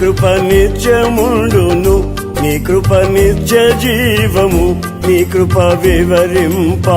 కృప నిత్యముండును నీ కృప నిత్య జీవము నీ కృప వివరింప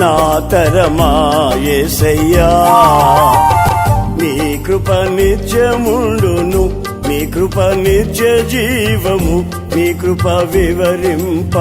నా తరమాయసయ్యా నీ కృప నిత్యముండును నీ కృప నిత్య జీవము నీ కృప వివరింప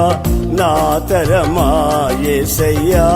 నా తరమాయసయ్యా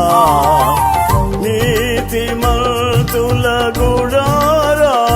నీతి నీతిమంతుల గుడారాలలో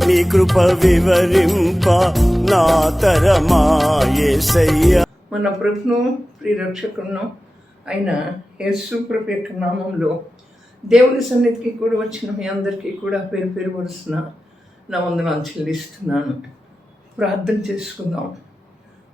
నీ కృప వివరింప నా తరమా మన ప్రభును ప్రియరక్షకును అయిన యేసు ప్రభు యొక్క నామంలో దేవుని సన్నిధికి కూడా వచ్చిన మీ అందరికీ కూడా పేరు పేరు వరుసన నా వందనాలు చెల్లిస్తున్నాను. ప్రార్థన చేసుకుందాం.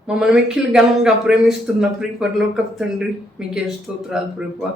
మమ్మల్ని మిక్కిలి ఘనంగా ప్రేమిస్తున్న ప్రియ పరలోకపు తండ్రి మీకే స్తోత్రాలు ప్రభు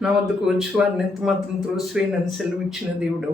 నా వద్దకు వచ్చి వారిని ఎంత మాత్రం త్రోసివేయనని సెలవిచ్చిన దేవుడు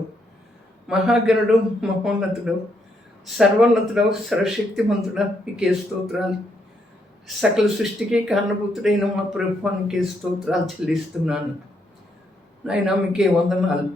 మహాగణుడు మహోన్నతుడు సర్వోన్నతుడు సర్వశక్తిమంతుడ నీకే స్తోత్రాలు. సకల సృష్టికి కారణభూతుడైన మా ప్రభుత్వానికి స్తోత్రాలు చెల్లిస్తున్నాను. నాయన మీకే వందనాలు.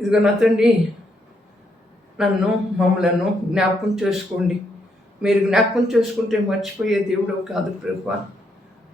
ఇదిగో నా తండ్రి నన్ను మమ్మలను జ్ఞాపకం చేసుకోండి. మీరు జ్ఞాపకం చేసుకుంటే మర్చిపోయే దేవుడు కాదు ప్రభు.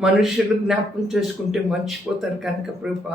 మనుషులు జ్ఞాపకం చేసుకుంటే మర్చిపోతారు కనుక ప్రభు.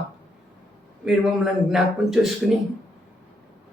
మీరు మమ్మల్ని జ్ఞాపకం చేసుకుని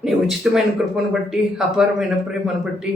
నీ ఉచితమైన కృపను బట్టి అపారమైన ప్రేమను బట్టి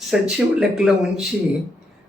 సజీవ లెక్కలో ఉంచి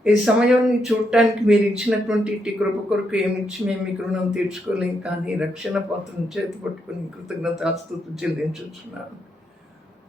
ఈ సమయాన్ని చూడటానికి మీరు ఇచ్చినటువంటి ఇట్టి కృప కొరకు ఏమి ఇచ్చి మేము మీకు రుణం తీర్చుకోలేం కానీ రక్షణ పాత్రను చేతి పట్టుకుని కృతజ్ఞత ఆస్తుత చెల్లించున్నాను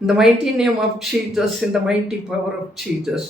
the mighty name of Jesus in the mighty power of Jesus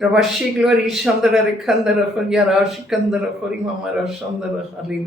రవర్షి గ్లోర్ ఈశాందర రిఖందర హరియ రాషికందర హరి మమ రషందర హరి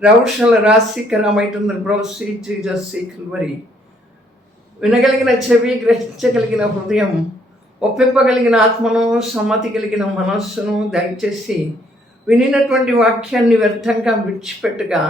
రౌషల రాసిక రామైటందర బ్రౌ సీ చీజస్ సీఖల్ వినగలిగిన చెవి గ్రహించగలిగిన హృదయం ఒప్పింపగలిగిన ఆత్మను సమ్మతి కలిగిన మనస్సును దయచేసి వినినటువంటి వాక్యాన్ని వ్యర్థంగా విడిచిపెట్టగా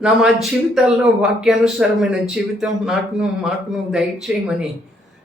నా మా జీవితాల్లో వాక్యానుసారమైన జీవితం నాకును మాకును దయచేయమని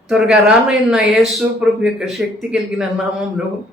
త్వరగా రానైన యేసు ప్రభు యొక్క శక్తి కలిగిన నామంలో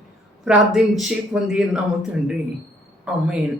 ప్రార్థించి పొంది నాము తండ్రి. అమ్మేన్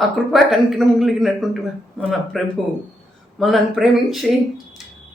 ఆ కృపా కనికరం కలిగినటువంటి మన ప్రభు మనల్ని ప్రేమించి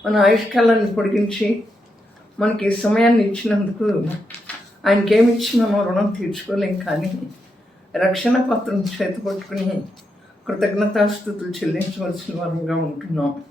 మన ఆయుష్కాలాన్ని పొడిగించి మనకి సమయాన్ని ఇచ్చినందుకు ఆయనకేమి ఇచ్చినామో మనం రుణం తీర్చుకోలేం కానీ రక్షణ పత్రం చేతపట్టుకుని కృతజ్ఞతాస్థుతులు చెల్లించవలసిన వారంగా ఉంటున్నాం.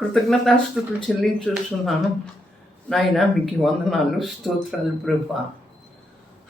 కృతజ్ఞతాస్థుతులు చెల్లించుస్తున్నాను నాయన మీకు వందనాలు స్తోత్రాలు ప్రభ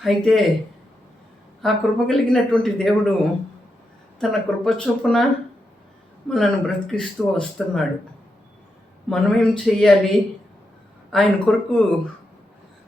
అయితే ఆ కృప కలిగినటువంటి దేవుడు తన కృప చొప్పున మనల్ని బ్రతికిస్తూ వస్తున్నాడు. మనం ఏం చెయ్యాలి? ఆయన కొరకు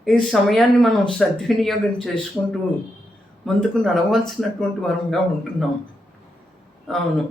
ఈ సమయాన్ని మనం సద్వినియోగం చేసుకుంటూ ముందుకు నడవలసినటువంటి వరంగా ఉంటున్నాం. అవును.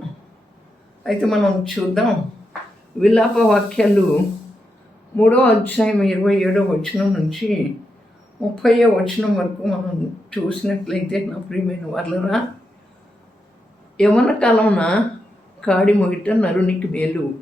అయితే మనం చూద్దాం. విలాప వాక్యాలు మూడో అధ్యాయం ఇరవై ఏడో వచనం నుంచి ముప్పయో వచనం వరకు మనం చూసినట్లయితే నా ప్రియమైన వాళ్ళరా యవన కాలంన కాడి మొగిట నరునికి మేలు.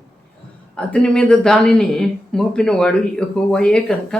అతని మీద దానిని మోపినవాడు యెహోవాయే కనుక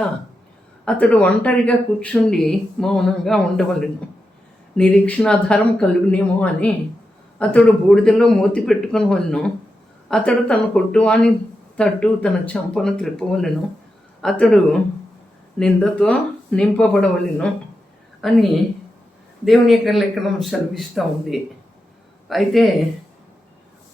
అతడు ఒంటరిగా కూర్చుండి మౌనంగా ఉండవలను. నిరీక్షణాధారం కలుగునేమో అని అతడు బూడిదలో మూతి పెట్టుకుని వలను. అతడు తన కొట్టువాని తట్టు తన చంపను త్రిప్పవలను. అతడు నిందతో నింపబడవలను అని దేవుని యొక్క లెక్కనం సెలవిస్తూ ఉంది. అయితే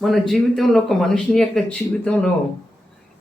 మన జీవితంలో ఒక మనిషిని యొక్క జీవితంలో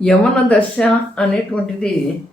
యవన దశ అనేటువంటిది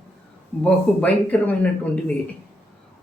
బహు భయంకరమైనటువంటిది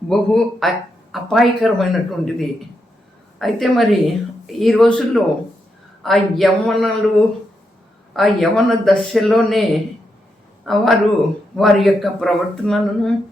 బహు అపాయకరమైనటువంటిది. అయితే మరి ఈ రోజుల్లో ఆ యవ్వనలు ఆ యవన దశలోనే వారు వారి యొక్క ప్రవర్తనలను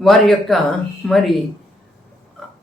వారి యొక్క మరి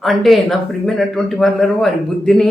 అంటే నా ప్రియమైనటువంటి వాళ్ళరు వారి బుద్ధిని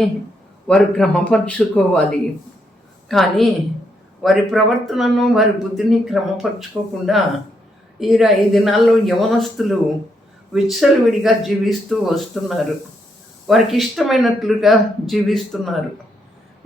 వారు క్రమపరుచుకోవాలి. కానీ వారి ప్రవర్తనను వారి బుద్ధిని క్రమపరుచుకోకుండా ఈ ర- ఈ దినాల్లో యవనస్తులు విచ్చలవిడిగా జీవిస్తూ వస్తున్నారు. వారికి ఇష్టమైనట్లుగా జీవిస్తున్నారు.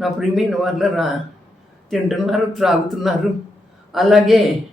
నా ప్రియమైన వాళ్ళరా తింటున్నారు త్రాగుతున్నారు. అలాగే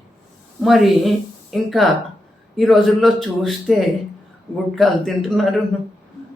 మరి ఇంకా ఈ రోజుల్లో చూస్తే గుట్కాలు తింటున్నారు.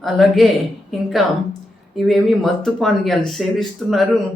అలాగే ఇంకా ఇవేమి మత్తు పానీయాలు సేవిస్తున్నారు?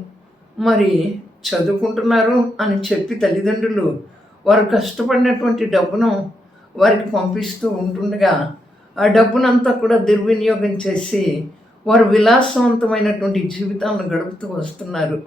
మరి చదువుకుంటున్నారు? అని చెప్పి తల్లిదండ్రులు వారు కష్టపడినటువంటి డబ్బును వారికి పంపిస్తూ ఉంటుండగా ఆ డబ్బునంతా కూడా దుర్వినియోగం చేసి వారు విలాసవంతమైనటువంటి జీవితాలను గడుపుతూ వస్తున్నారు.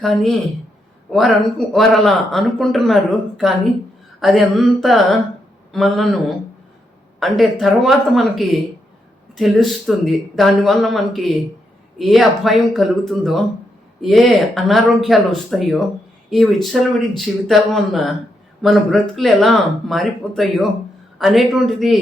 కానీ వారు అనుకు వారు అలా అనుకుంటున్నారు కానీ అది అంతా మనను అంటే తర్వాత మనకి తెలుస్తుంది. దానివల్ల మనకి ఏ అపాయం కలుగుతుందో ఏ అనారోగ్యాలు వస్తాయో ఈ విచ్చలవిడి జీవితాల వలన మన బ్రతుకులు ఎలా మారిపోతాయో అనేటువంటిది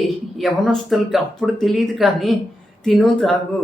యవనస్తులకి అప్పుడు తెలియదు కానీ తిను త్రాగు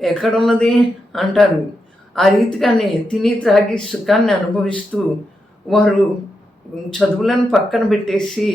ఎక్కడున్నది అంటారు. ఆ రీతిగానే తిని త్రాగి సుఖాన్ని అనుభవిస్తూ వారు చదువులను పక్కన పెట్టేసి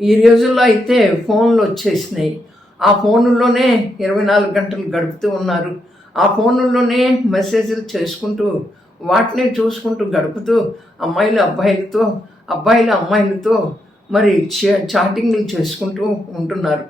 ఈ రోజుల్లో అయితే ఫోన్లు వచ్చేసినాయి. ఆ ఫోనుల్లోనే ఇరవై నాలుగు గంటలు గడుపుతూ ఉన్నారు. ఆ ఫోనుల్లోనే మెసేజ్లు చేసుకుంటూ వాటినే చూసుకుంటూ గడుపుతూ అమ్మాయిలు అబ్బాయిలతో అబ్బాయిలు అమ్మాయిలతో మరి చాటింగ్లు చేసుకుంటూ ఉంటున్నారు.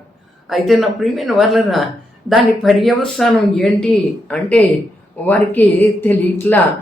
అయితే నా ప్రియమైన వాళ్ళరా దాని పర్యవసానం ఏంటి అంటే వారికి తెలియట్లా.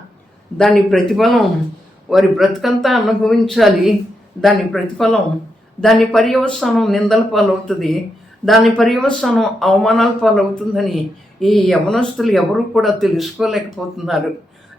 దాని ప్రతిఫలం వారి బ్రతుకంతా అనుభవించాలి. దాని ప్రతిఫలం దాని పర్యవసానం నిందల పాలవుతుంది. దాని పర్యవసానం అవమానాల పాలవుతుందని ఈ యవనస్తులు ఎవరు కూడా తెలుసుకోలేకపోతున్నారు.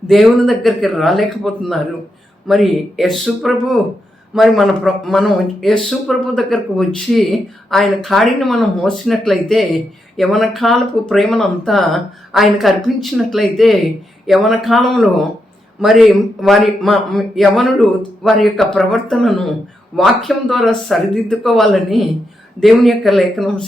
దేవుని దగ్గరికి రాలేకపోతున్నారు. మరి యస్సు ప్రభు మరి మన ప్ర మనం యస్సు ప్రభు దగ్గరకు వచ్చి ఆయన కాడిని మనం మోసినట్లయితే యవన కాలపు ప్రేమనంతా ఆయనకు అర్పించినట్లయితే యవన కాలంలో మరి వారి మా యవనుడు వారి యొక్క ప్రవర్తనను వాక్యం ద్వారా సరిదిద్దుకోవాలని దేవుని యొక్క లేఖనం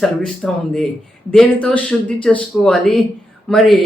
సెలవిస్తూ ఉంది. దేనితో శుద్ధి చేసుకోవాలి? మరి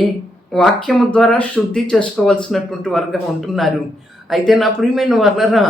వాక్యము ద్వారా శుద్ధి చేసుకోవాల్సినటువంటి వర్గం ఉంటున్నారు. అయితే నా ప్రియమైన వాళ్ళరా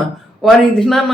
వారి దినాన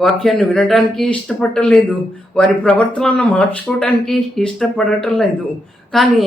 వాక్యాన్ని వినడానికి ఇష్టపడలేదు. వారి ప్రవర్తనను మార్చుకోవడానికి ఇష్టపడటం లేదు కానీ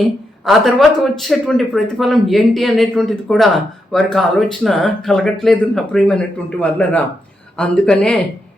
ఆ తర్వాత వచ్చేటువంటి ప్రతిఫలం ఏంటి అనేటువంటిది కూడా వారికి ఆలోచన కలగట్లేదు నా ప్రియమైనటువంటి వర్లరా. అందుకనే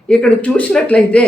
ఇక్కడ చూసినట్లయితే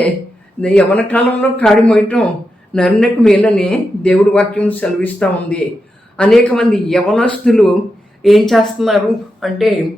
యవన కాలంలో కాడి మోయటం నరునకు మేలని దేవుడి వాక్యం సెలవిస్తూ ఉంది. అనేక మంది యవనస్తులు ఏం చేస్తున్నారు అంటే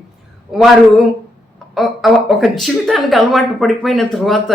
వారు ఒక జీవితానికి అలవాటు పడిపోయిన తర్వాత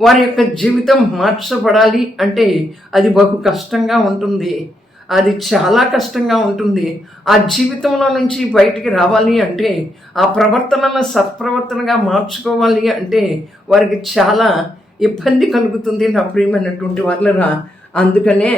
వారి యొక్క జీవితం మార్చబడాలి అంటే అది బహు కష్టంగా ఉంటుంది. అది చాలా కష్టంగా ఉంటుంది. ఆ జీవితంలో నుంచి బయటికి రావాలి అంటే ఆ ప్రవర్తనను సత్ప్రవర్తనగా మార్చుకోవాలి అంటే వారికి చాలా ఇబ్బంది కలుగుతుంది నా ప్రియమైనటువంటి వాళ్ళరా అందుకనే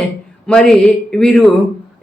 మరి వీరు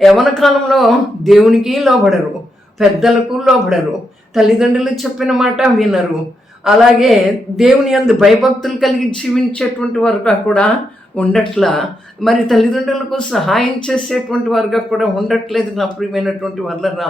యవన కాలంలో దేవునికి లోబడరు పెద్దలకు లోబడరు తల్లిదండ్రులు చెప్పిన మాట వినరు. అలాగే దేవుని అందు భయభక్తులు కలిగి జీవించేటువంటి వారుగా కూడా ఉండట్లా. మరి తల్లిదండ్రులకు సహాయం చేసేటువంటి వారుగా కూడా ఉండట్లేదు నా ప్రియమైనటువంటి వాళ్ళరా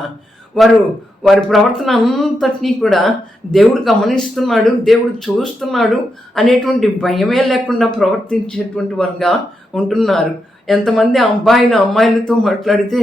వారు వారి ప్రవర్తన అంతటినీ కూడా దేవుడు గమనిస్తున్నాడు దేవుడు చూస్తున్నాడు అనేటువంటి భయమే లేకుండా ప్రవర్తించేటువంటి వారుగా ఉంటున్నారు. ఎంతమంది అబ్బాయిలు అమ్మాయిలతో మాట్లాడితే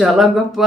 చాలా గొప్ప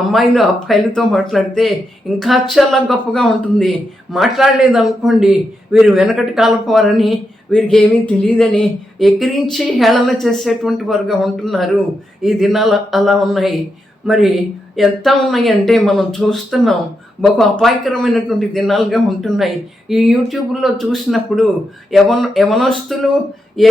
అమ్మాయిలు అబ్బాయిలతో మాట్లాడితే ఇంకా చాలా గొప్పగా ఉంటుంది. మాట్లాడలేదు అనుకోండి వీరు వెనకటి కాలపు వారని వీరికి ఏమీ తెలియదని ఎక్కిరించి హేళన చేసేటువంటి వారుగా ఉంటున్నారు. ఈ దినాలు అలా ఉన్నాయి. మరి ఎంత ఉన్నాయి అంటే మనం చూస్తున్నాం. బహు అపాయకరమైనటువంటి దినాలుగా ఉంటున్నాయి. ఈ యూట్యూబ్లో చూసినప్పుడు యవన యవనస్తులు ఏ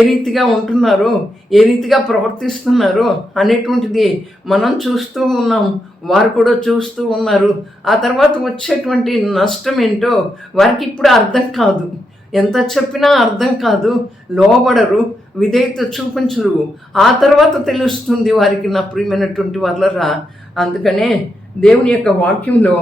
రీతిగా ఉంటున్నారో ఏ రీతిగా ప్రవర్తిస్తున్నారో అనేటువంటిది మనం చూస్తూ ఉన్నాం. వారు కూడా చూస్తూ ఉన్నారు. ఆ తర్వాత వచ్చేటువంటి నష్టం ఏంటో వారికి ఇప్పుడు అర్థం కాదు. ఎంత చెప్పినా అర్థం కాదు. లోబడరు. విధేయత చూపించరు. ఆ తర్వాత తెలుస్తుంది వారికి నా ప్రియమైనటువంటి వాళ్ళరా అందుకనే దేవుని యొక్క వాక్యంలో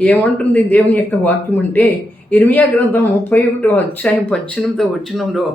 ఏమంటుంది దేవుని యొక్క వాక్యం అంటే ఇర్మియా గ్రంథం ముప్పై ఒకటో అధ్యాయం పద్దెనిమిదో వచ్చినంలో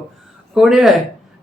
కోడే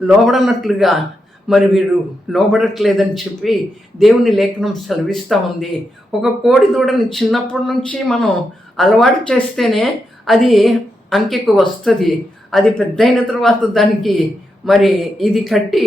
లోబడనట్లుగా మరి వీరు లోబడట్లేదని చెప్పి దేవుని లేఖనం సెలవిస్తూ ఉంది. ఒక కోడి దూడని చిన్నప్పటి నుంచి మనం అలవాటు చేస్తేనే అది అంకెకు వస్తుంది. అది పెద్దయిన తర్వాత దానికి మరి ఇది కట్టి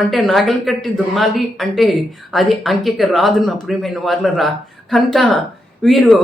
అంటే నాగలి కట్టి దున్నాలి అంటే అది అంకెకి రాదు నా ప్రియమైన వాళ్ళరా కనుక వీరు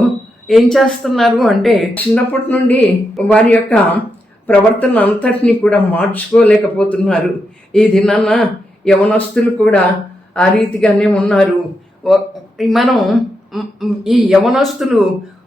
ఏం చేస్తున్నారు అంటే చిన్నప్పటి నుండి వారి యొక్క ప్రవర్తన అంతటిని కూడా మార్చుకోలేకపోతున్నారు. ఈ దినాన యవనస్తులు కూడా ఆ రీతిగానే ఉన్నారు. మనం ఈ యవనస్తులు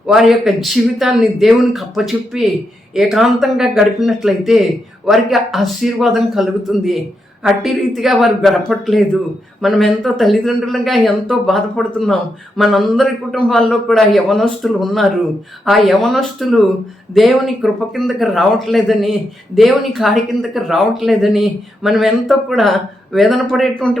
వారి యొక్క జీవితాన్ని దేవునికి అప్పచెప్పి ఏకాంతంగా గడిపినట్లయితే వారికి ఆశీర్వాదం కలుగుతుంది. అట్టి రీతిగా వారు గడపట్లేదు. మనం ఎంతో తల్లిదండ్రులుగా ఎంతో బాధపడుతున్నాం. మనందరి కుటుంబాల్లో కూడా యవనస్తులు ఉన్నారు. ఆ యవనస్తులు దేవుని కృప కిందకి రావట్లేదని దేవుని కాడి కిందకి రావట్లేదని మనం ఎంతో కూడా వేదన పడేటువంటి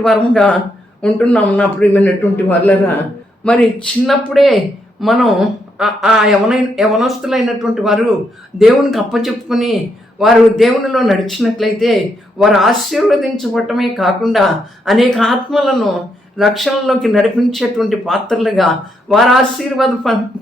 వరంగా ఉంటున్నాం నా ప్రియమైనటువంటి వాళ్ళరా. మరి చిన్నప్పుడే మనం ఆ- యవన యవనస్తులైనటువంటి వారు దేవునికి అప్పచెప్పుకుని వారు దేవునిలో నడిచినట్లయితే వారు ఆశీర్వదించబడటమే కాకుండా అనేక ఆత్మలను రక్షణలోకి నడిపించేటువంటి పాత్రలుగా వారు ఆశీర్వాద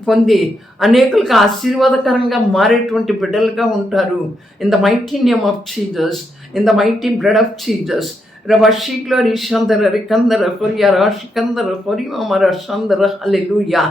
పొంది అనేకులకు ఆశీర్వాదకరంగా మారేటువంటి బిడ్డలుగా ఉంటారు. In the mighty name of Jesus in the mighty bread of Jesus రవషిక్లో రిషందర రికందర కొరియర షికందర కొరియమర షందర హల్లెలూయా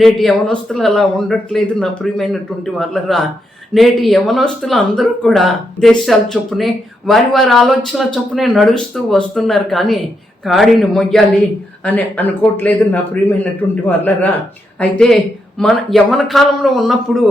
నేటి యవనస్తులు అలా ఉండట్లేదు నా ప్రియమైనటువంటి వాళ్ళరా. నేటి యవనస్తులు అందరూ కూడా దేశాల చొప్పునే వారి వారి ఆలోచనల చొప్పునే నడుస్తూ వస్తున్నారు కానీ కాడిని మొయ్యాలి అని అనుకోవట్లేదు నా ప్రియమైనటువంటి వాళ్ళరా. అయితే మన యవన కాలంలో ఉన్నప్పుడు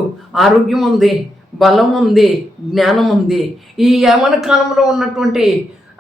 ఆరోగ్యం ఉంది బలం ఉంది జ్ఞానం ఉంది. ఈ యవన కాలంలో ఉన్నటువంటి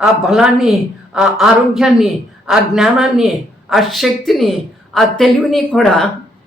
ఆ బలాన్ని ఆ ఆరోగ్యాన్ని ఆ జ్ఞానాన్ని ఆ శక్తిని ఆ తెలివిని కూడా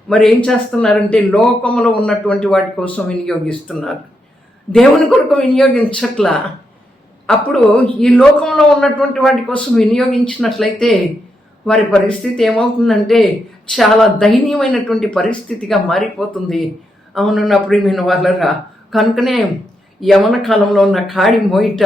మరి ఏం చేస్తున్నారంటే లోకంలో ఉన్నటువంటి వాటి కోసం వినియోగిస్తున్నారు. దేవుని కొరకు వినియోగించట్లా. అప్పుడు ఈ లోకంలో ఉన్నటువంటి వాటి కోసం వినియోగించినట్లయితే వారి పరిస్థితి ఏమవుతుందంటే చాలా దయనీయమైనటువంటి పరిస్థితిగా మారిపోతుంది. అవును నా ప్రియమైన వాళ్ళరా కనుకనే యవన కాలంలో ఉన్న కాడి మోయిట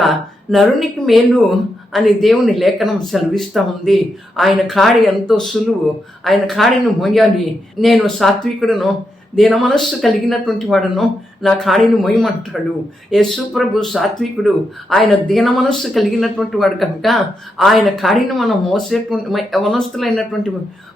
నరునికి మేలు అని దేవుని లేఖనం సెలవిస్తూ ఉంది. ఆయన కాడి ఎంతో సులువు. ఆయన కాడిని మోయాలి. నేను సాత్వికుడును. దీన మనస్సు కలిగినటువంటి వాడును. నా కాడిని మొయ్యమంటాడు యేసుప్రభు సాత్వికుడు. ఆయన దీన మనస్సు కలిగినటువంటి వాడు కనుక ఆయన కాడిని మనం మోసేటువంటి మ-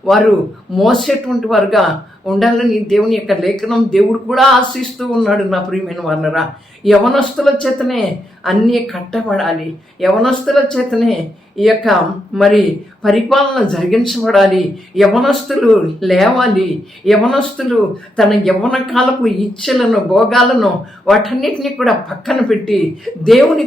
వారు మోసేటువంటి వారుగా ఉండాలని దేవుని యొక్క లేఖనం దేవుడు కూడా ఆశిస్తూ ఉన్నాడు నా ప్రియమైన వాళ్ళరా యవనస్తుల చేతనే అన్నీ కట్టబడాలి. యవనస్తుల చేతనే ఈ యొక్క మరి పరిపాలన జరిగించబడాలి. యవనస్తులు లేవాలి. యవనస్తులు తన యవన కాలపు ఇచ్చలను భోగాలను వాటన్నిటిని కూడా పక్కన పెట్టి దేవుని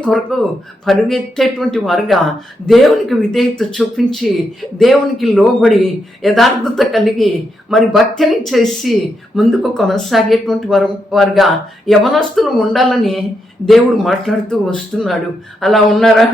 కొరకు పరుగెత్తేటువంటి వారుగా దేవునికి విధేయత చూపించి దేవునికి లోబడి యథార్థత కలిగి మరి భక్తిని చేసి ముందుకు కొనసాగేటువంటి వారు వారుగా యవనస్తులు ఉండాలని దేవుడు మాట్లాడుతూ వస్తున్నాడు. అలా ఉన్నారా?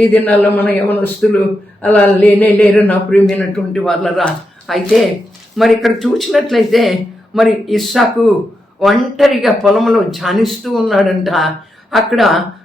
ఈ దినాల్లో మన యవనస్తులు అలా లేనే లేరు నా ప్రియమైనటువంటి వాళ్ళరా అయితే మరి ఇక్కడ చూసినట్లయితే మరి ఇస్సాకు ఒంటరిగా పొలంలో ధ్యానిస్తూ ఉన్నాడంట. అక్కడ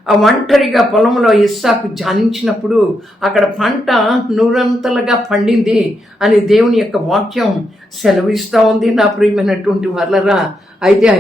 ఆ ఒంటరిగా పొలంలో ఇస్సాకు ధ్యానించినప్పుడు అక్కడ పంట నూరంతలుగా పండింది అని దేవుని యొక్క వాక్యం సెలవిస్తూ ఉంది నా ప్రియమైనటువంటి వల్లరా అయితే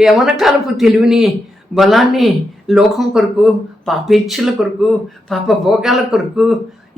యవనకాలపు తెలివిని బలాన్ని లోకం కొరకు పాపేచ్ఛల కొరకు పాప భోగాల కొరకు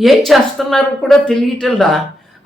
ఏం చేస్తున్నారో కూడా తెలియటల్లా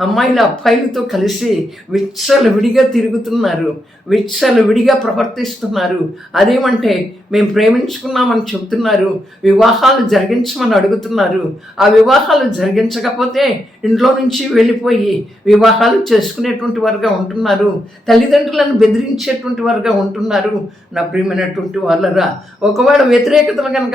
అమ్మాయిలు అబ్బాయిలతో కలిసి విచ్చలు విడిగా తిరుగుతున్నారు విచ్చలు విడిగా ప్రవర్తిస్తున్నారు. అదేమంటే మేము ప్రేమించుకున్నామని చెప్తున్నారు వివాహాలు జరిగించమని అడుగుతున్నారు. ఆ వివాహాలు జరిగించకపోతే ఇంట్లో నుంచి వెళ్ళిపోయి వివాహాలు చేసుకునేటువంటి వారుగా ఉంటున్నారు తల్లిదండ్రులను బెదిరించేటువంటి వారుగా ఉంటున్నారు. నా ప్రియమైనటువంటి వాళ్ళరా ఒకవేళ వ్యతిరేకతలు కనుక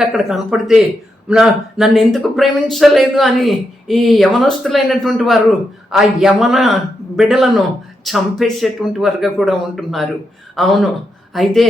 అక్కడ కనపడితే నా నన్ను ఎందుకు ప్రేమించలేదు అని ఈ యవనస్తులైనటువంటి వారు ఆ యవన బిడ్డలను చంపేసేటువంటి వారుగా కూడా ఉంటున్నారు. అవును. అయితే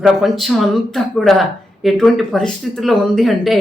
ప్రపంచం అంతా కూడా ఎటువంటి పరిస్థితుల్లో ఉంది అంటే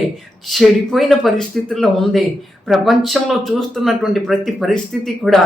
చెడిపోయిన పరిస్థితుల్లో ఉంది. ప్రపంచంలో చూస్తున్నటువంటి ప్రతి పరిస్థితి కూడా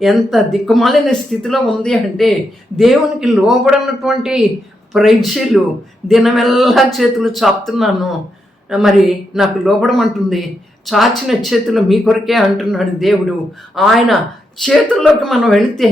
ఎంత దిక్కుమాలిన స్థితిలో ఉంది అంటే దేవునికి లోబడినటువంటి ప్రజలు దినమెల్లా చేతులు చాపుతున్నాను. మరి నాకు లోపడమంటుంది చాచిన చేతులు మీ కొరకే అంటున్నాడు దేవుడు. ఆయన చేతుల్లోకి మనం వెళితే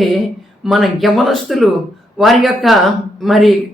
మన యవనస్తులు వారి యొక్క మరి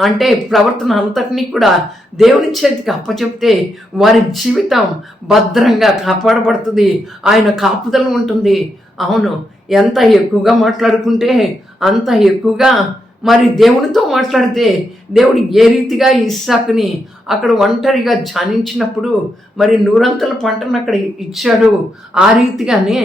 అంటే ప్రవర్తన అంతటినీ కూడా దేవుని చేతికి అప్పచెప్తే వారి జీవితం భద్రంగా కాపాడబడుతుంది. ఆయన కాపుదల ఉంటుంది. అవును ఎంత ఎక్కువగా మాట్లాడుకుంటే అంత ఎక్కువగా మరి దేవునితో మాట్లాడితే దేవుడు ఏ రీతిగా ఇస్సాకుని అక్కడ ఒంటరిగా ధ్యానించినప్పుడు మరి నూరంతల పంటను అక్కడ ఇచ్చాడు ఆ రీతిగానే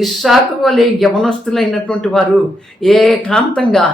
ఇస్సాకు వలె యవనస్తులైనటువంటి వారు ఏకాంతంగా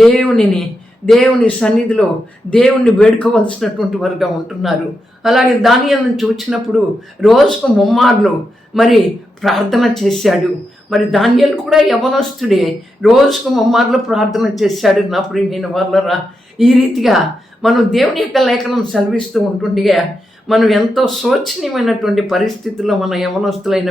దేవునిని దేవుని సన్నిధిలో దేవుణ్ణి వేడుకోవలసినటువంటి వారుగా ఉంటున్నారు. అలాగే దానియాలను చూచినప్పుడు రోజుకు ముమ్మార్లు మరి ప్రార్థన చేశాడు. మరి దానియాలు కూడా యవనస్తుడే. రోజుకు ముమ్మార్లు ప్రార్థన చేశాడు. నా ప్రియమైన వాళ్ళరా ఈ రీతిగా మనం దేవుని యొక్క లేఖనం సెలవిస్తూ ఉంటుండగా మనం ఎంతో శోచనీయమైనటువంటి పరిస్థితుల్లో మన యవనస్తులైన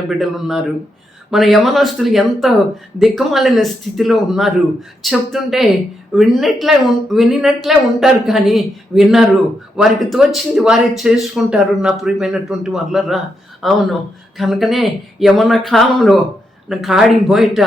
బిడ్డలు ఉన్నారు మన యమనస్తులు ఎంత దిక్కుమాలిన స్థితిలో ఉన్నారు? చెప్తుంటే విన్నట్లే ఉం- వినినట్లే ఉంటారు కానీ విన్నారు. వారికి తోచింది వారే చేసుకుంటారు నా ప్రియమైనటువంటి వాళ్ళరా అవును కనుకనే యమన కాలంలో నా కాడి బోయట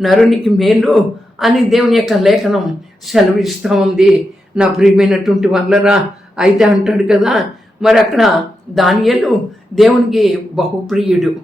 నరునికి మేలు అని దేవుని యొక్క లేఖనం సెలవిస్తూ ఉంది. నా ప్రియమైనటువంటి వాళ్ళరా అయితే అంటాడు కదా మరి అక్కడ దానియలు దేవునికి బహుప్రియుడు.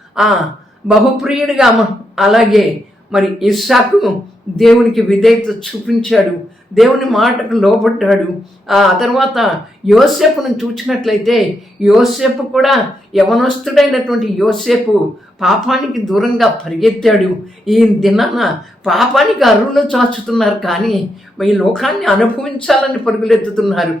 ఆ బహుప్రియుడిగా అలాగే మరి ఇస్సాకు దేవునికి విధేయత చూపించాడు. దేవుని మాటకు లోబడ్డాడు. ఆ తర్వాత యోసేపును చూచినట్లయితే యోసేపు కూడా యవనస్తుడైనటువంటి యోసేపు పాపానికి దూరంగా పరిగెత్తాడు. ఈ దినాన పాపానికి అరువులు చాచుతున్నారు కానీ ఈ లోకాన్ని అనుభవించాలని పరుగులెత్తుతున్నారు.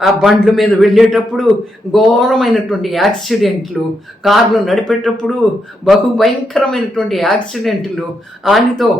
ఆ బండ్ల మీద వెళ్ళేటప్పుడు ఘోరమైనటువంటి యాక్సిడెంట్లు కార్లు నడిపేటప్పుడు బహు భయంకరమైనటువంటి యాక్సిడెంట్లు ఆనితో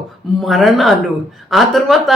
మరణాలు ఆ తర్వాత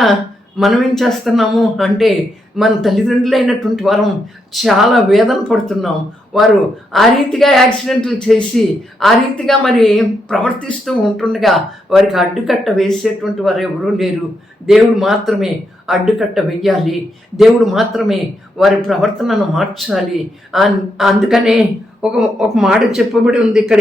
మనం ఏం చేస్తున్నాము అంటే మన తల్లిదండ్రులైనటువంటి వారం చాలా వేదన పడుతున్నాం. వారు ఆ రీతిగా యాక్సిడెంట్లు చేసి ఆ రీతిగా మరి ప్రవర్తిస్తూ ఉంటుండగా వారికి అడ్డుకట్ట వేసేటువంటి వారు ఎవరూ లేరు. దేవుడు మాత్రమే అడ్డుకట్ట వెయ్యాలి. దేవుడు మాత్రమే వారి ప్రవర్తనను మార్చాలి. అన్- అందుకనే ఒక ఒక మాట చెప్పబడి ఉంది ఇక్కడ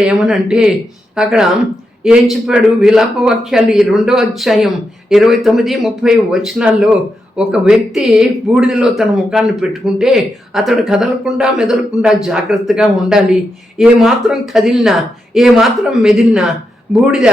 ఏమనంటే అక్కడ ఏం చెప్పాడు విలాప వాక్యాలు ఈ రెండో అధ్యాయం ఇరవై తొమ్మిది ముప్పై వచనాల్లో ఒక వ్యక్తి బూడిదలో తన ముఖాన్ని పెట్టుకుంటే అతడు కదలకుండా మెదలకుండా జాగ్రత్తగా ఉండాలి. ఏ మాత్రం కదిలినా ఏ మాత్రం మెదిలినా బూడిద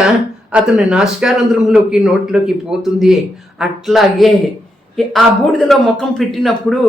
అతని నాశకారంధ్రంలోకి నోట్లోకి పోతుంది. అట్లాగే ఆ బూడిదలో ముఖం పెట్టినప్పుడు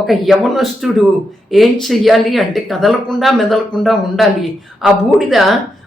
ఒక యవనస్తుడు ఏం చెయ్యాలి అంటే కదలకుండా మెదలకుండా ఉండాలి. ఆ బూడిద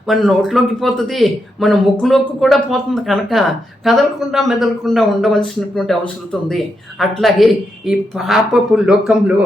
మన నోట్లోకి పోతుంది మన ముక్కులోకి కూడా పోతుంది కనుక కదలకుండా మెదలకుండా ఉండవలసినటువంటి అవసరం ఉంది. అట్లాగే ఈ పాపపు లోకంలో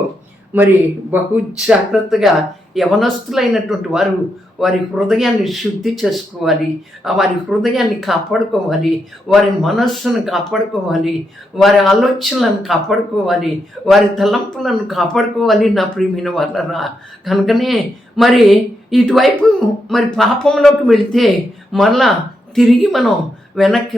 మరి బహు జాగ్రత్తగా యవనస్తులైనటువంటి వారు వారి హృదయాన్ని శుద్ధి చేసుకోవాలి వారి హృదయాన్ని కాపాడుకోవాలి వారి మనస్సును కాపాడుకోవాలి వారి ఆలోచనలను కాపాడుకోవాలి వారి తలంపులను కాపాడుకోవాలి నా ప్రియమైన వాళ్ళరా. కనుకనే మరి ఇటువైపు మరి పాపంలోకి వెళితే మళ్ళా తిరిగి మనం వెనక్కి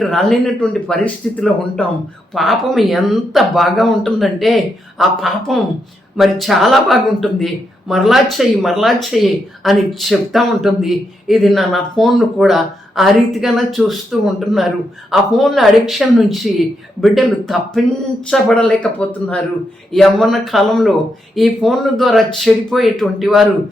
రాలేనటువంటి పరిస్థితిలో ఉంటాం. పాపం ఎంత బాగా ఉంటుందంటే ఆ పాపం మరి చాలా బాగుంటుంది. మరలా చెయ్యి మరలా చెయ్యి అని చెప్తా ఉంటుంది. ఇది నా నా ఫోన్ను కూడా ఆ రీతిగానే చూస్తూ ఉంటున్నారు. ఆ ఫోన్ అడిక్షన్ నుంచి బిడ్డలు తప్పించబడలేకపోతున్నారు. యవ్వన కాలంలో ఈ ఫోన్ ద్వారా చెడిపోయేటువంటి వారు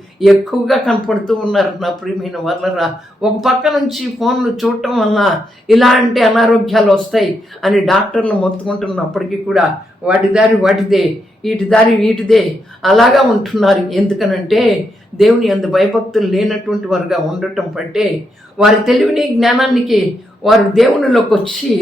ఎక్కువగా కనపడుతూ ఉన్నారు నా ప్రియమైన వాళ్ళరా ఒక పక్క నుంచి ఫోన్లు చూడటం వల్ల ఇలాంటి అనారోగ్యాలు వస్తాయి అని డాక్టర్లు మొత్తుకుంటున్నప్పటికీ కూడా వాటి దారి వాటిదే వీటి దారి వీటిదే అలాగా ఉంటున్నారు. ఎందుకనంటే దేవుని అందు భయభక్తులు లేనటువంటి వారుగా ఉండటం అంటే వారి తెలివిని జ్ఞానానికి వారు దేవునిలోకి వచ్చి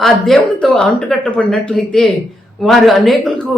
ఆ దేవునితో అంటుకట్టబడినట్లయితే వారు అనేకులకు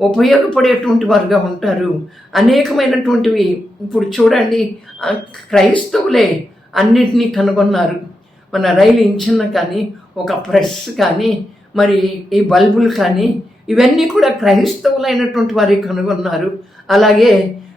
ఉపయోగపడేటువంటి వారుగా ఉంటారు. అనేకమైనటువంటివి ఇప్పుడు చూడండి క్రైస్తవులే అన్నిటినీ కనుగొన్నారు. మన రైలు ఇంజిన్ కానీ ఒక ప్రెస్ కానీ మరి ఈ బల్బులు కానీ ఇవన్నీ కూడా క్రైస్తవులైనటువంటి వారి కనుగొన్నారు. అలాగే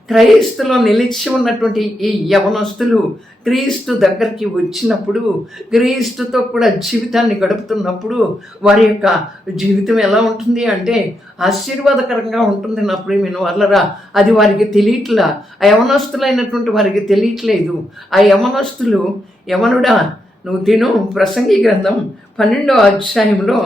క్రైస్తులో నిలిచి ఉన్నటువంటి ఈ యవనస్తులు క్రీస్తు దగ్గరికి వచ్చినప్పుడు క్రీస్తుతో కూడా జీవితాన్ని గడుపుతున్నప్పుడు వారి యొక్క జీవితం ఎలా ఉంటుంది అంటే ఆశీర్వాదకరంగా ఉంటుంది నా ప్రియమైన వాళ్ళరా అది వారికి తెలియట్లా. ఆ యవనస్తులైనటువంటి వారికి తెలియట్లేదు. ఆ యవనస్తులు యవనుడా నువ్వు తిను. ప్రసంగి గ్రంథం పన్నెండో అధ్యాయంలో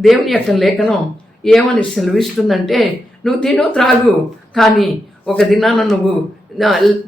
దేవుని యొక్క లేఖనం ఏమని సెలవిస్తుందంటే నువ్వు తిను త్రాగు. కానీ ఒక దినాన నువ్వు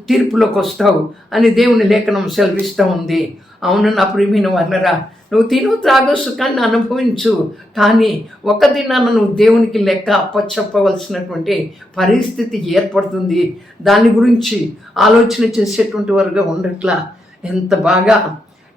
తీర్పులోకి వస్తావు అని దేవుని లేఖనం సెలవిస్తూ ఉంది. అవును నా ప్రియమైన వర్ణరా నువ్వు తిను త్రాగు సుఖాన్ని అనుభవించు. కానీ ఒక దినాన నువ్వు దేవునికి లెక్క అప్పచెప్పవలసినటువంటి పరిస్థితి ఏర్పడుతుంది. దాని గురించి ఆలోచన చేసేటువంటి వారుగా ఉండట్లా. ఎంత బాగా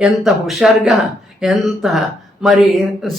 ఎంత హుషారుగా ఎంత మరి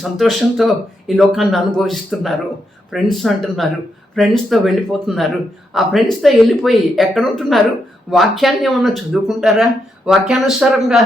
సంతోషంతో ఈ లోకాన్ని అనుభవిస్తున్నారు. ఫ్రెండ్స్ అంటున్నారు. ఫ్రెండ్స్తో వెళ్ళిపోతున్నారు. ఆ ఫ్రెండ్స్తో వెళ్ళిపోయి ఎక్కడ ఉంటున్నారు వాక్యాన్ని ఏమన్నా చదువుకుంటారా? వాక్యానుసారంగా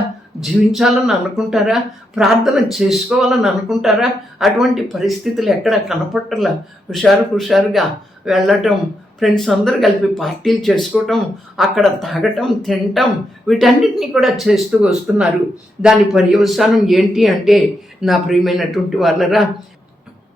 జీవించాలని అనుకుంటారా? ప్రార్థన చేసుకోవాలని అనుకుంటారా? అటువంటి పరిస్థితులు ఎక్కడ కనపట్టలా హుషారు హుషారుగా వెళ్ళటం ఫ్రెండ్స్ అందరూ కలిపి పార్టీలు చేసుకోవటం అక్కడ తాగటం తినటం వీటన్నిటిని కూడా చేస్తూ వస్తున్నారు. దాని పర్యవసానం ఏంటి అంటే నా ప్రియమైనటువంటి వాళ్ళరా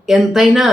ఎంతైనా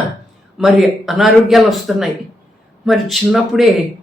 మరి అనారోగ్యాలు వస్తున్నాయి. మరి చిన్నప్పుడే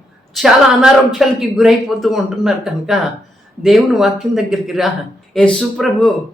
చాలా అనారోగ్యాలకి గురైపోతూ ఉంటున్నారు కనుక దేవుని వాక్యం దగ్గరికి రా. యేసుప్రభు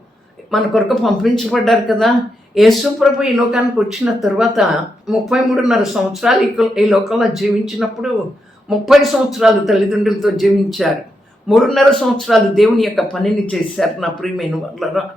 మన కొరకు పంపించబడ్డారు కదా. యేసుప్రభు ఈ లోకానికి వచ్చిన తర్వాత ముప్పై మూడున్నర సంవత్సరాలు ఈ లోకంలో జీవించినప్పుడు ముప్పై సంవత్సరాలు తల్లిదండ్రులతో జీవించారు. మూడున్నర సంవత్సరాలు దేవుని యొక్క పనిని చేశారు నా ప్రియమైన వాళ్ళరా.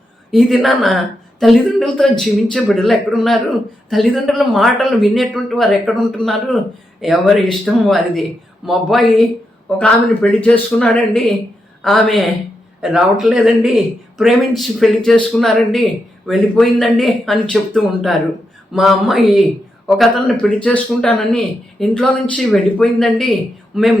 ఈ దినాన తల్లిదండ్రులతో జీవించే బిడ్డలు ఎక్కడున్నారు? తల్లిదండ్రుల మాటలు వినేటువంటి వారు ఎక్కడ ఉంటున్నారు ఎవరి ఇష్టం వారిది? మా అబ్బాయి ఒక ఆమెను పెళ్ళి చేసుకున్నాడండి. ఆమె రావట్లేదండి. ప్రేమించి పెళ్ళి చేసుకున్నారండి. వెళ్ళిపోయిందండి అని చెప్తూ ఉంటారు. మా అమ్మాయి ఒక అతన్ని పెళ్ళి చేసుకుంటానని ఇంట్లో నుంచి వెళ్ళిపోయిందండి. మేము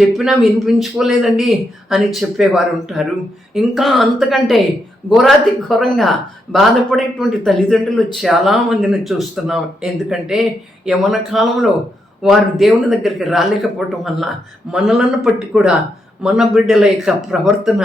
చెప్పినా వినిపించుకోలేదండి అని చెప్పేవారు ఉంటారు ఇంకా అంతకంటే ఘోరాతి ఘోరంగా బాధపడేటువంటి తల్లిదండ్రులు చాలామందిని చూస్తున్నాం. ఎందుకంటే యమన కాలంలో వారు దేవుని దగ్గరికి రాలేకపోవటం వల్ల మనలను పట్టి కూడా మన బిడ్డల యొక్క ప్రవర్తన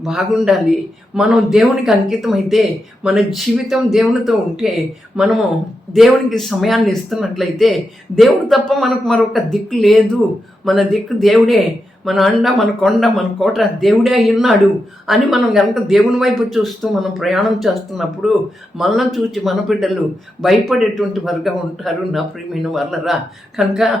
బాగుండాలి. మనం దేవునికి అంకితం అయితే మన జీవితం దేవునితో ఉంటే మనము దేవునికి సమయాన్ని ఇస్తున్నట్లయితే దేవుడు తప్ప మనకు మరొక దిక్కు లేదు. మన దిక్కు దేవుడే. మన అండ మన కొండ మన కోట దేవుడే ఉన్నాడు అని మనం కనుక దేవుని వైపు చూస్తూ మనం ప్రయాణం చేస్తున్నప్పుడు మనల్ని చూచి మన బిడ్డలు భయపడేటువంటి వారుగా ఉంటారు నా ప్రియమైన వాళ్ళరా. కనుక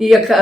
ఈ యొక్క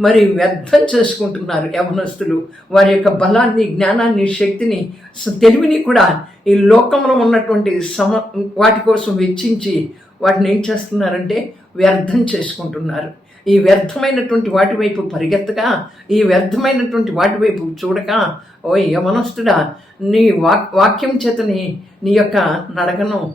మరి వ్యర్థం చేసుకుంటున్నారు యవనస్తులు. వారి యొక్క బలాన్ని జ్ఞానాన్ని శక్తిని తెలివిని కూడా ఈ లోకంలో ఉన్నటువంటి సమ వాటి కోసం వెచ్చించి వాటిని ఏం చేస్తున్నారంటే వ్యర్థం చేసుకుంటున్నారు. ఈ వ్యర్థమైనటువంటి వాటి వైపు పరిగెత్తక ఈ వ్యర్థమైనటువంటి వాటి వైపు చూడక ఓ యమనస్తుడా నీ వాక్ వాక్యం చేతని నీ యొక్క నడకను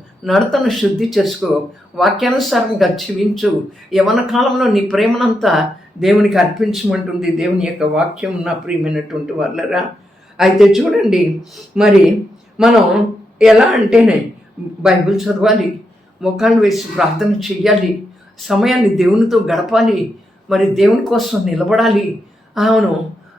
నడతను శుద్ధి చేసుకో. వాక్యానుసారంగా జీవించు. యవన కాలంలో నీ ప్రేమనంతా దేవునికి అర్పించమంటుంది. దేవుని యొక్క వాక్యం నా ప్రియమైనటువంటి వాళ్ళరా అయితే చూడండి మరి మనం ఎలా అంటేనే బైబిల్ చదవాలి ముఖాన్ని వేసి ప్రార్థన చెయ్యాలి సమయాన్ని దేవునితో గడపాలి మరి దేవుని కోసం నిలబడాలి. అవును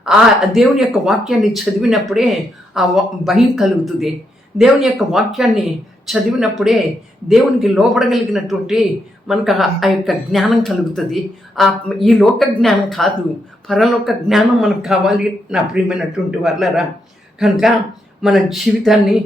ఆ దేవుని యొక్క వాక్యాన్ని చదివినప్పుడే ఆ భయం కలుగుతుంది. దేవుని యొక్క వాక్యాన్ని చదివినప్పుడే దేవునికి లోపడగలిగినటువంటి మనకు ఆ యొక్క జ్ఞానం కలుగుతుంది. ఆ ఈ లోక జ్ఞానం కాదు పరలోక జ్ఞానం మనకు కావాలి నా ప్రియమైనటువంటి వాళ్ళరా కనుక మన జీవితాన్ని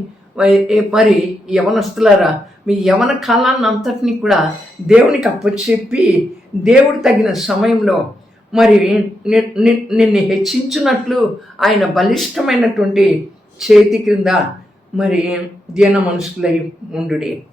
మరి యవనస్తులారా మీ యవన కాలాన్ని అంతటినీ కూడా దేవునికి అప్పచెప్పి దేవుడు తగిన సమయంలో మరి నిన్ను హెచ్చించినట్లు ఆయన బలిష్టమైనటువంటి చేతి క్రింద మరి దీన మనుషులై ఉండుడి.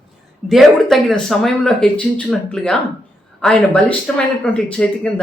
దేవుడు తగిన సమయంలో హెచ్చించినట్లుగా ఆయన బలిష్టమైనటువంటి చేతి కింద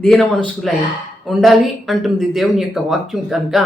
దీన మనుషులై ఉండాలి అంటుంది దేవుని యొక్క వాక్యం కనుక.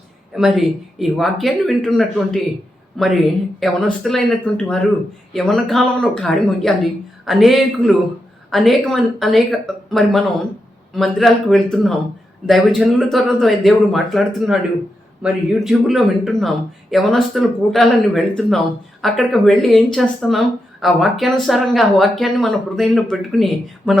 మరి ఈ వాక్యాన్ని వింటున్నటువంటి మరి యవనస్తులైనటువంటి వారు యవన కాలంలో కాడి మొయ్యాలి అనేకులు అనేక అనేక మరి మనం మందిరాలకు వెళ్తున్నాం. దైవజనులతో దేవుడు మాట్లాడుతున్నాడు. మరి యూట్యూబ్లో వింటున్నాం. యవనస్తుల కూటాలని వెళ్తున్నాం. అక్కడికి వెళ్ళి ఏం చేస్తున్నాం? ఆ వాక్యానుసారంగా ఆ వాక్యాన్ని మన హృదయంలో పెట్టుకుని మన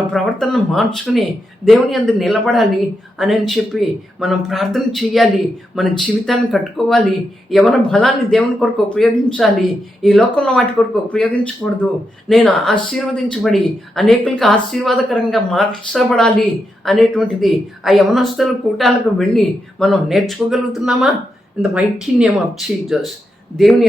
ప్రవర్తనను మార్చుకుని దేవుని అందు నిలబడాలి అని అని చెప్పి మనం ప్రార్థన చేయాలి మన జీవితాన్ని కట్టుకోవాలి ఎవరి బలాన్ని దేవుని కొరకు ఉపయోగించాలి ఈ లోకంలో వాటి కొరకు ఉపయోగించకూడదు. నేను ఆశీర్వదించబడి అనేకులకు ఆశీర్వాదకరంగా మార్చబడాలి అనేటువంటిది ఆ యవనస్తుల కూటాలకు వెళ్ళి మనం నేర్చుకోగలుగుతున్నామా? In the mighty name of Jesus దేవుని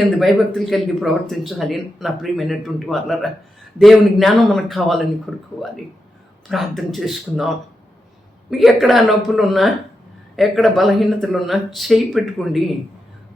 అందు భయభక్తులు కలిగి ప్రవర్తించాలి నా ప్రియమైనటువంటి వాళ్ళరా దేవుని జ్ఞానం మనకు కావాలని కోరుకోవాలి. ప్రార్థన చేసుకుందాం. మీకు ఎక్కడ నొప్పులు ఉన్నా ఎక్కడ బలహీనతలు ఉన్నా చేయి పెట్టుకోండి.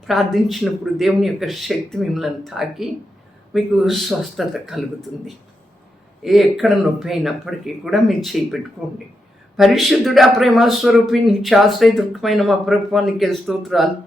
ప్రార్థించినప్పుడు దేవుని యొక్క శక్తి మిమ్మల్ని తాకి మీకు స్వస్థత కలుగుతుంది. ఏ ఎక్కడ నొప్పి అయినప్పటికీ కూడా మీరు చేయి పెట్టుకోండి. పరిశుద్ధుడా ప్రేమ స్వరూపి శాస్త్రీయ దుఃఖమైన మా ప్రభుత్వానికి స్తోత్రాలు.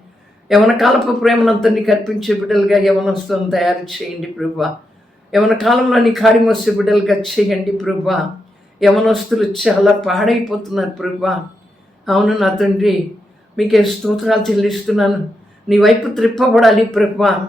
యవన కాలపు ప్రేమనంతా నీకు అర్పించే బిడ్డలుగా యవనస్తులను తయారు చేయండి ప్రభా. యవన కాలంలో నీ కాడి మోసే బిడ్డలుగా చేయండి ప్రభా. యవనస్తులు చాలా పాడైపోతున్నారు ప్రభా. అవును నా తండ్రి మీకే స్తోత్రాలు చెల్లిస్తున్నాను. నీ వైపు త్రిప్పబడాలి ప్రభా.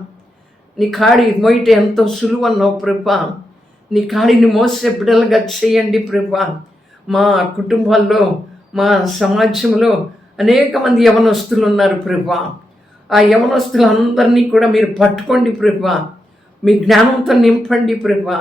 నీ కాడి మోయిట ఎంతో సులువు అన్నావు ప్రభా. నీ కాడిని మోసే బిడ్డలుగా చేయండి ప్రభా. మా కుటుంబాల్లో మా సమాజంలో అనేక మంది యవనస్తులు ఉన్నారు ప్రభా. ఆ యవనస్తులందరినీ కూడా మీరు పట్టుకోండి ప్రభా మీ జ్ఞానంతో నింపండి ప్రభా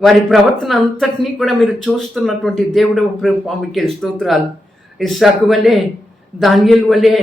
వారి ప్రవర్తన అంతటినీ కూడా మీరు చూస్తున్నటువంటి దేవుడు ప్రభా మీకు స్తోత్రాలు. ఇస్సాకు వలె దానియల్ వలె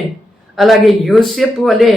అలాగే యోసేపు వలె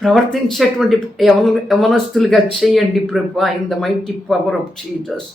ప్రవర్తించేటువంటి యవన యవనస్తులుగా చేయండి ప్రభా in the mighty power of Jesus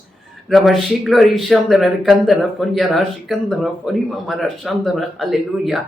రవ శీఘ్లో ఈశాందర రికందర పొన్యర శికందర పొనిమర శాందర హల్లెలూయా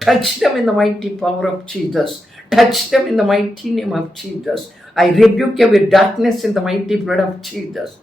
touch them in the mighty power of Jesus touch them in the mighty name of Jesus I rebuke every darkness in the mighty blood of Jesus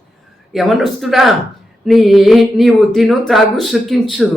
యవనస్తుడా నీ నీవు తిను త్రాగు సుఖించు.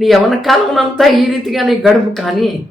నీ యవన కాలమునంతా ఈ రీతిగానే గడుపు కానీ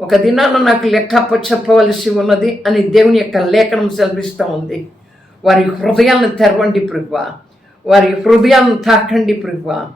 ఒక దినాన నాకు లెక్క చెప్పవలసి ఉన్నది అని దేవుని యొక్క లేఖనం సెలవిస్తూ ఉంది. వారి హృదయాలను తెరవండి ప్రభా వారి హృదయాలను తాకండి ప్రభా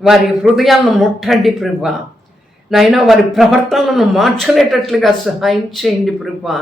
వారి హృదయాలను ముట్టండి ప్రభా నాయన వారి ప్రవర్తనలను మార్చుకునేటట్లుగా సహాయం చేయండి ప్రభా.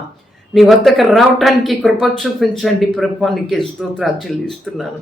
నీ వద్దకు రావటానికి కృప చూపించండి ప్రభా. నీకే స్తోత్రాలు చెల్లిస్తున్నాను.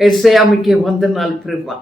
ఏసయా మీకే వందనాలు ప్రభా.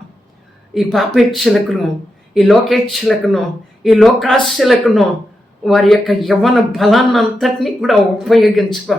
ఈ పాపేచ్ఛలకును ఈ లోకేచ్ఛలకును ఈ లోకాశలకును వారి యొక్క యవన బలాన్ని అంతటినీ కూడా ఉపయోగించుకో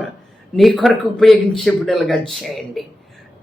నీ కొరకు ఉపయోగించే బిడ్డలుగా చేయండి.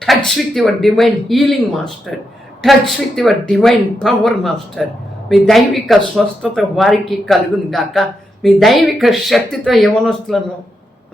Touch with your divine healing master touch with your divine power master మీ దైవిక స్వస్థత వారికి కలుగును గాక మీ దైవిక శక్తితో యవనస్తులను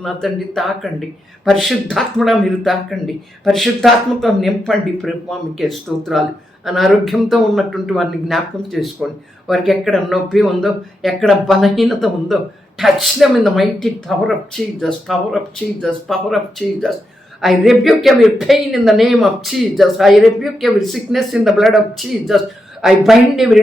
నా తండ్రి తాకండి. పరిశుద్ధాత్మడా మీరు తాకండి. పరిశుద్ధాత్మతో నింపండి ప్రభు మీకే స్తోత్రాలు. అనారోగ్యంతో ఉన్నటువంటి వారిని జ్ఞాపకం చేసుకోండి. వారికి ఎక్కడ నొప్పి ఉందో ఎక్కడ బలహీనత ఉందో touch them in the mighty power of Jesus power of Jesus power of Jesus I rebuke every pain in the name of Jesus. I rebuke every sickness in the blood of Jesus. I bind every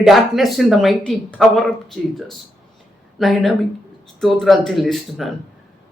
darkness in the mighty power of Jesus నాయన మీకు స్తోత్రాలు చెల్లిస్తున్నాను.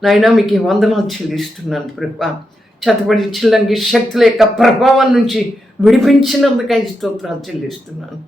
నాయన మీకు వందనాలు చెల్లిస్తున్నాను ప్రభా. చతపడి చిల్లంగి శక్తుల యొక్క ప్రభావం నుంచి విడిపించినందుకై స్తోత్రాలు చెల్లిస్తున్నాను.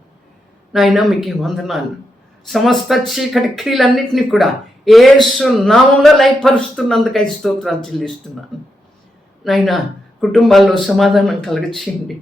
నాయన మీకు వందనాలు. సమస్త చీకటి క్రియలన్నింటినీ కూడా ఏసు నామంలో లయపరుస్తున్నందుకై స్తోత్రాలు చెల్లిస్తున్నాను. నాయన కుటుంబాల్లో సమాధానం కలగచేయండి.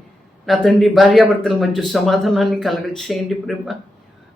నా తండ్రి భార్యాభర్తల మధ్య సమాధానాన్ని కలగచేయండి ప్రభ.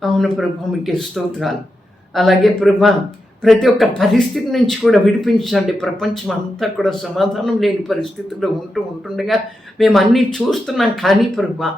అవును ప్రభా మీకు స్తోత్రాలు. అలాగే ప్రభ ప్రతి ఒక్క పరిస్థితి నుంచి కూడా విడిపించండి. ప్రపంచం అంతా కూడా సమాధానం లేని పరిస్థితుల్లో ఉంటూ ఉంటుండగా మేము అన్నీ చూస్తున్నాం కానీ ప్రభా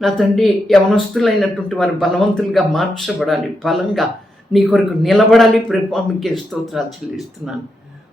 నా తండ్రి యవనస్తులైనటువంటి వారు బలవంతులుగా మార్చబడాలి బలంగా నీ కొరకు నిలబడాలి. ప్రభా మీకే స్తోత్రాలు చెల్లిస్తున్నాను.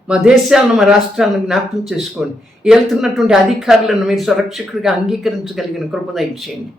మా దేశాలను మా రాష్ట్రాలను జ్ఞాపకం చేసుకోండి. వెళ్తున్నటువంటి అధికారులను మీరు సురక్షకుడిగా అంగీకరించగలిగిన కృప దయచేయండి.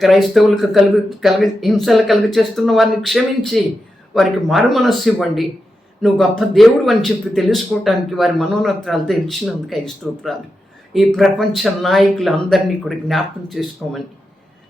క్రైస్తవులకు కలుగు కలగ హింసలు కలుగ చేస్తున్న వారిని క్షమించి వారికి మారు మనస్సు ఇవ్వండి. నువ్వు గొప్ప దేవుడు అని చెప్పి తెలుసుకోవటానికి వారి మనోనత్రాలు తెరిచినందుకు ఈ స్తోత్రాలు. ఈ ప్రపంచ నాయకులు అందరినీ కూడా జ్ఞాపకం చేసుకోమని.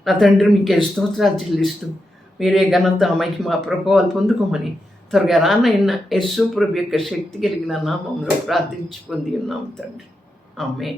నా తండ్రి మీకే స్తోత్రాలు చెల్లిస్తూ మీరే ఘనత మహిమ ప్రభావాలు పొందుకోమని త్వరగా రానైన యస్సు ప్రభు యొక్క శక్తి కలిగిన నామంలో ప్రార్థించి పొంది ఉన్నాం తండ్రి. ఆమె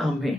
ఆమె